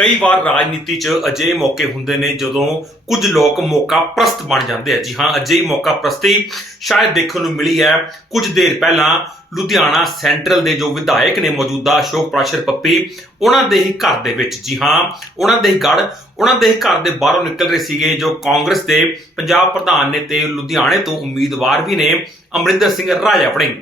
ਕਈ ਵਾਰ ਰਾਜਨੀਤੀ 'ਚ ਅਜਿਹੇ ਮੌਕੇ ਹੁੰਦੇ ਨੇ ਜਦੋਂ ਕੁਝ ਲੋਕ ਮੌਕਾ ਪ੍ਰਸਤ ਬਣ ਜਾਂਦੇ ਆ। ਜੀ ਹਾਂ, ਅਜਿਹੀ ਮੌਕਾ ਪ੍ਰਸਤੀ ਸ਼ਾਇਦ ਦੇਖਣ ਨੂੰ ਮਿਲੀ ਹੈ। ਕੁਝ ਦੇਰ ਪਹਿਲਾਂ ਲੁਧਿਆਣਾ ਸੈਂਟਰਲ ਦੇ ਜੋ ਵਿਧਾਇਕ ਨੇ ਮੌਜੂਦਾ ਅਸ਼ੋਕ ਪ੍ਰਾਸ਼ਰ ਪੱਪੀ, ਉਹਨਾਂ ਦੇ ਹੀ ਘਰ ਦੇ ਵਿੱਚ, ਜੀ ਹਾਂ, ਉਹਨਾਂ ਦੇ ਹੀ ਗੜ ਉਹਨਾਂ ਦੇ ਹੀ ਘਰ ਦੇ ਬਾਹਰੋਂ ਨਿਕਲ ਰਹੇ ਸੀਗੇ ਜੋ ਕਾਂਗਰਸ ਦੇ ਪੰਜਾਬ ਪ੍ਰਧਾਨ ਨੇ ਤੇ ਲੁਧਿਆਣੇ ਤੋਂ ਉਮੀਦਵਾਰ ਵੀ ਨੇ, ਅਮਰਿੰਦਰ ਸਿੰਘ ਰਾਜਾ ਆਪਣੇ।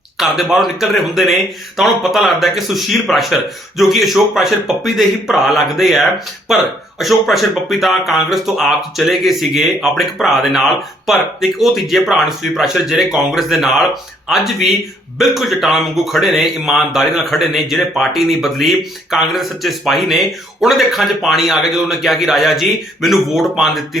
ਘਰ ਦੇ ਬਾਹਰੋਂ ਨਿਕਲ ਰਹੇ ਹੁੰਦੇ ਨੇ, ਤਾਂ ਉਹਨੂੰ ਪਤਾ ਲੱਗਦਾ ਕਿ ਸੁਸ਼ੀਲ ਪ੍ਰਾਸ਼ਰ, ਜੋ ਕਿ ਅਸ਼ੋਕ ਪ੍ਰਾਸ਼ਰ ਪੱਪੀ ਦੇ ਹੀ ਭਰਾ ਲੱਗਦੇ ਆ, ਪਰ ਅਸ਼ੋਕ ਪ੍ਰਾਸ਼ਰ ਪੱਪੀ ਤਾਂ ਕਾਂਗਰਸ ਤੋਂ ਆਪ ਚਲੇ ਗਏ ਸੀਗੇ, ਆਪਣੇ ਇੱਕ ਭਰਾ ਦੇ ਨਾਲ, ਪਰ ਇੱਕ ਉਹ ਤੀਜੇ ਭਰਾ ਨੇ ਸੁਸ਼ੀਲ ਪ੍ਰਾਸ਼ਰ, ਜਿਹੜੇ ਕਾਂਗਰਸ ਦੇ ਨਾਲ ਅੱਜ ਵੀ ਬਿਲਕੁਲ ਚਟਾਨ ਵਾਂਗੂ ਖੜੇ ਨੇ, ਇਮਾਨਦਾਰੀ ਨਾਲ ਖੜੇ ਨੇ ਜਿਹੜੇ ਪਾਰਟੀ ਨਹੀਂ ਬਦਲੀ, ਕਾਂਗਰਸ ਸੱਚੇ ਸਿਪਾਹੀ ਨੇ, ਉਹਨਾਂ ਦੇ ਅੱਖਾਂ 'ਚ ਪਾਣੀ ਆ ਗਿਆ ਜਦੋਂ ਉਹਨੇ ਕਿਹਾ ਕਿ ਰਾਜਾ ਜੀ, ਮੈਨੂੰ ਵੋਟ ਪਾਣ ਦਿੱਤੀ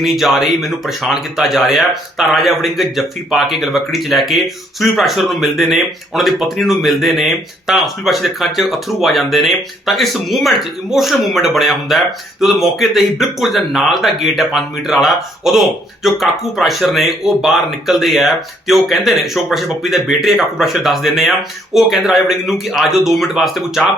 ਨਹੀਂ ਜਾ ਰਹੀ, ਮੈਨੂੰ ਪਰੇਸ਼ਾਨ ਕੀਤਾ ਜਾ ਰਿਹਾ, ਤਾਂ ਰਾਜਾ ਵੜਿੰਗ ਜੱਫੀ ਪਾ ਕੇ ਗਲਵਕੜੀ 'ਚ ਲੈ ਕੇ ਸੁਨੀਲ ਪ੍ਰਾਸ਼ਰ ਨੂੰ ਮਿਲਦੇ ਨੇ ਉਹਨਾਂ ਦੀ ਪਤਨੀ ਨੂੰ ਮਿਲਦੇ ਨੇ, ਤਾਂ ਸੁਨੀਲ ਪ੍ਰਾਸ਼ਰ ਦੇ ਅੱਖਾਂ 'ਚ ਅਥਰੂ ਆ ਜਾਂਦੇ ਨੇ, ਤਾਂ ਇਸ ਮੂਵਮੈਂਟ 'ਚ ਇਮੋਸ਼ਨਲ ਮੂਵਮੈਂਟ ਬਣਿਆ ਹੁੰਦਾ ਹੈ ਤੇ ਉਹਦੇ ਮੌਕੇ ਤੇ ਹੀ ਬਿਲਕੁਲ ਜਿਹੜਾ ਨਾਲ ਦਾ ਗੇਟ ਹੈ 5 ਮੀਟਰ ਵਾਲਾ, ਉਦੋਂ ਜੋ ਕਾਕੂ ਪ੍ਰਾਸ਼ਰ ਨੇ, ਉਹ ਬਾਹਰ ਨਿਕਲਦੇ ਆ ਤੇ ਉਹ ਕਹਿੰਦੇ ਨੇ, ਅਸ਼ੋਕ ਪ੍ਰਾਸ਼ਰ ਪੱਪੀ ਦੇ ਬੇਟੇ ਕਾਕੂ ਪ੍ਰਾਸ਼ਰ ਦੱਸ ਦਿੰਦੇ ਆ, ਉਹ ਕਹਿੰਦੇ ਰਾਜਾ ਵੜਿੰਗ ਨੂੰ ਕਿ ਆ ਜਾਓ 2 ਮਿੰਟ ਵਾਸਤੇ, ਕੋਈ ਚਾਹ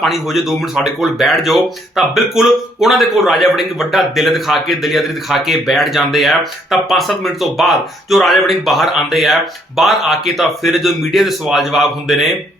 ਪਾਣੀ ਹੋ ਜਾਏ 2 ਮਿੰਟ ਸਾਡੇ ਕੋਲ ਬੈਠ ਜਾਓ, ਤਾਂ ਬਿਲਕੁਲ ਉਹਨਾਂ ਦੇ ਕੋਲ ਰਾਜਾ ਵੜਿੰਗ ਵੱਡਾ ਦਿਲ ਦਿਖਾ ਕੇ, ਦਲਿਆਦਰੀ ਦਿਖਾ ਕੇ ਬੈਠ ਜਾਂਦੇ ਆ, ਤਾਂ 5-7 ਮਿੰਟ ਤੋਂ ਬਾਅਦ ਜੋ ਰਾਜਾ ਵੜਿੰਗ ਬਾਹਰ ਆਉਂਦੇ ਆ, ਬਾਹਰ ਆ ਕੇ ਤਾਂ ਫਿਰ ਜੋ ਮੀਡੀਆ ਦੇ ਸਵਾਲ ਜਵਾਬ ਹੁੰਦੇ ਨੇ।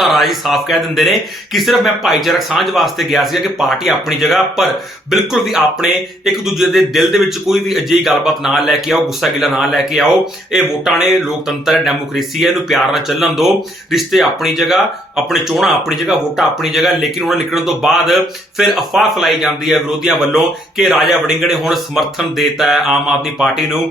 ਤਾਂ ਰਾਜੀ ਸਾਫ਼ ਕਹਿ ਦਿੰਦੇ ਨੇ ਕਿ ਸਿਰਫ ਮੈਂ ਭਾਈਚਾਰਕ ਸਾਂਝ ਵਾਸਤੇ ਗਿਆ ਸੀਗਾ ਕਿ ਪਾਰਟੀ ਆਪਣੀ ਜਗ੍ਹਾ, ਪਰ ਬਿਲਕੁਲ ਵੀ ਆਪਣੇ ਇੱਕ ਦੂਜੇ ਦੇ ਦਿਲ ਦੇ ਵਿੱਚ ਕੋਈ ਵੀ ਅਜਿਹੀ ਗੱਲਬਾਤ ਨਾ ਲੈ ਕੇ ਆਓ, ਗੁੱਸਾ ਗਿਲਾ ਨਾ ਲੈ ਕੇ ਆਓ। ਇਹ ਵੋਟਾਂ ਨੇ ਲੋਕਤੰਤਰ ਹੈ, ਡੈਮੋਕ੍ਰੇਸੀ ਹੈ, ਇਹਨੂੰ ਪਿਆਰ ਨਾਲ ਚੱਲਣ ਦਿਓ। ਰਿਸ਼ਤੇ ਆਪਣੀ ਜਗ੍ਹਾ, ਆਪਣੇ ਚੋਣਾਂ ਆਪਣੀ ਜਗ੍ਹਾ, ਵੋਟਾਂ ਆਪਣੀ ਜਗ੍ਹਾ, ਲੇਕਿਨ ਉਹਨਾਂ ਨਿਕਲਣ ਤੋਂ ਬਾਅਦ ਫਿਰ ਅਫਵਾਹ ਫੈਲਾਈ ਜਾਂਦੀ ਹੈ ਵਿਰੋਧੀਆਂ ਵੱਲੋਂ ਕਿ ਰਾਜਾ ਵੜਿੰਗ ਨੇ ਹੁਣ ਸਮਰਥਨ ਦੇਤਾ ਹੈ ਆਮ ਆਦਮੀ ਪਾਰਟੀ ਨੂੰ।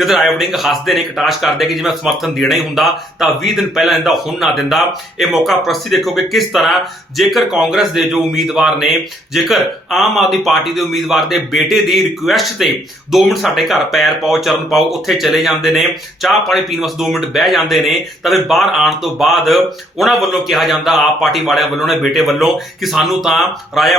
ਜਦੋਂ ਰਾਜਾ ਵੜਿੰਗ ਹੱਸਦੇ ਨੇ ਕਟਾਸ਼ ਕਰਦੇ ਕਿ ਜੇ ਮੈਂ ਸਮਰਥਨ ਦੇਣਾ ਹੀ ਹੁੰਦਾ, ਤਾਂ 20 ਦਿਨ ਪਹਿਲਾਂ ਇਹਦਾ ਹੁਣ ਨਾ ਦਿੰਦਾ। ਇਹ ਮੌਕਾ ਪ੍ਰਸਤੀ ਦੇਖੋ ਕਿ ਕਿਸ ਤਰ੍ਹਾਂ ਜੇਕਰ ਕਾਂਗਰਸ ਦੇ ਜੋ ਉਮੀਦਵਾਰ ਨੇ, ਜੇਕਰ ਆਮ ਆਦਮੀ ਪਾਰਟੀ ਦੇ ਉਮੀਦਵਾਰ ਦੇ ਬੇਟੇ ਦੀ ਰਿਕੁਐਸਟ ਤੇ 2 ਮਿੰਟ ਸਾਡੇ ਘਰ ਪੈਰ ਪਾਓ, ਚਰਨ ਪਾਓ, ਉੱਥੇ ਚਲੇ ਜਾਂਦੇ ਨੇ, ਚਾਹ ਪਾਣੀ ਪੀਣ ਵਾਸਤੇ 2 ਮਿੰਟ ਬਹਿ ਜਾਂਦੇ ਨੇ ਤਾਂ ਫਿਰ ਬਾਹਰ ਆਉਣ ਤੋਂ ਬਾਅਦ ਉਹਨਾਂ ਵੱਲੋਂ ਕਿਹਾ ਜਾਂਦਾ, ਆਪ ਪਾਰਟੀ ਵਾਲਿਆਂ ਵੱਲੋਂ ਨੇ, ਬੇਟੇ ਵੱਲੋਂ ਕਿ ਸਾਨੂੰ ਤਾਂ ਰਾਜਾ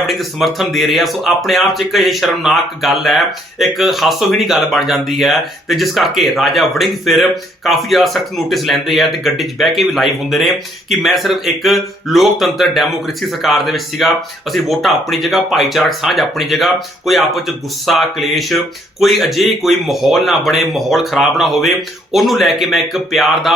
ਵੜਿੰਗ ਸਮਰਥਨ ਦੇ ਰਿਹਾ ਸੋ ਆਪਣੇ ਆਪ 'ਚ ਇੱਕ ਇਹ ਸ਼ਰਮਨਾਕ ਗੱਲ ਹੈ, ਇੱਕ ਹਾਸੋਹੀਣੀ ਗੱਲ ਬਣ ਜਾਂਦੀ ਹੈ ਤੇ ਜਿਸ ਕਰਕੇ ਰਾਜਾ ਵੜਿੰਗ ਫਿਰ ਕਾਫੀ ਜ਼ਿਆਦਾ ਸਖਤ ਨੋਟਿਸ ਲੈਂਦੇ ਆ ਤੇ ਗੱਡੀ 'ਚ ਬਹਿ ਕੇ ਵੀ ਲਾਈਵ ਹੁੰਦੇ ਨੇ ਕਿ ਮੈਂ ਸਿਰਫ ਇੱਕ ਲੋਕਤੰਤਰ ਡੈਮੋਕ੍ਰੇਸੀ ਸਰਕਾਰ ਦੇ ਵਿੱਚ ਸੀਗਾ। ਅਸੀਂ ਵੋਟਾਂ ਆਪਣੀ ਜਗ੍ਹਾ, ਭਾਈਚਾਰਕ ਸਾਂਝ ਆਪਣੀ ਜਗ੍ਹਾ, ਕੋਈ ਆਪਸ 'ਚ ਗੁੱਸਾ, ਕਲੇਸ਼, ਕੋਈ ਅਜਿਹੀ ਕੋਈ ਮਾਹੌਲ ਨਾ ਬਣੇ, ਮਾਹੌਲ ਖਰਾਬ ਨਾ ਹੋਵੇ, ਉਹਨੂੰ ਲੈ ਕੇ ਮੈਂ ਇੱਕ ਪਿਆਰ ਦਾ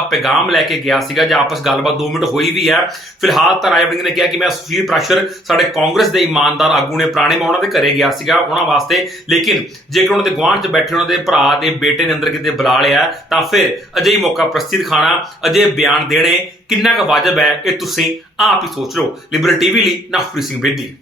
ਪੈਗਾਮ ਲੈ ਕੇ ਗਿਆ ਸੀਗਾ, ਜਾਂ ਆਪਸ ਗੱਲਬਾਤ 2 ਮਿੰਟ ਹੋਈ ਵੀ ਹੈ। ਫਿਲਹਾਲ ਤਾਂ ਰਾਜਾ ਨੇ ਕਿਹਾ ਕਿ ਮੈਂ ਸੁਸ਼ੀਲ ਪ੍ਰੈਸ਼ਰ ਸਾਡੇ ਕਾਂਗਰਸ ਦੇ ਇਮਾਨਦਾਰ ਆਗੂ ਨੇ ਪੁਰਾਣੇ ਮੈਂ ਉਹਨਾਂ ਦੇ ਘਰੇ ਗਿਆ ਸੀਗਾ ਉਹਨਾਂ ਵਾਸਤੇ। ਲੇਕਿਨ ਜੇਕਰ ਉਹਨਾਂ ਦੇ ਗੁਆਂਢ 'ਚ ਬੈਠੇ ਉਹਨਾਂ ਦੇ ਭਰਾ ਦੇ ਬੇਟੇ ਨੇ ਅੰਦਰ ਕਿਤੇ ਬੁਲਾ ਲਿਆ, ਤਾਂ ਫਿਰ ਅਜਿਹੀ ਮੌਕਾ ਪ੍ਰਸਤੀ ਦਿਖਾਣਾ ਅਜਿਹੇ ਬਿਆਨ ਦੇਣੇ ਕਿੰਨਾ ਕੁ ਵਾਜਬ ਹੈ, ਇਹ ਤੁਸੀਂ ਆਪ ਹੀ ਸੋਚ ਲਓ ਲਿਬਰਲ ਟੀਵੀ ਲਈ ਨਵਪ੍ਰੀਤ ਸਿੰਘ ਬੇਦੀ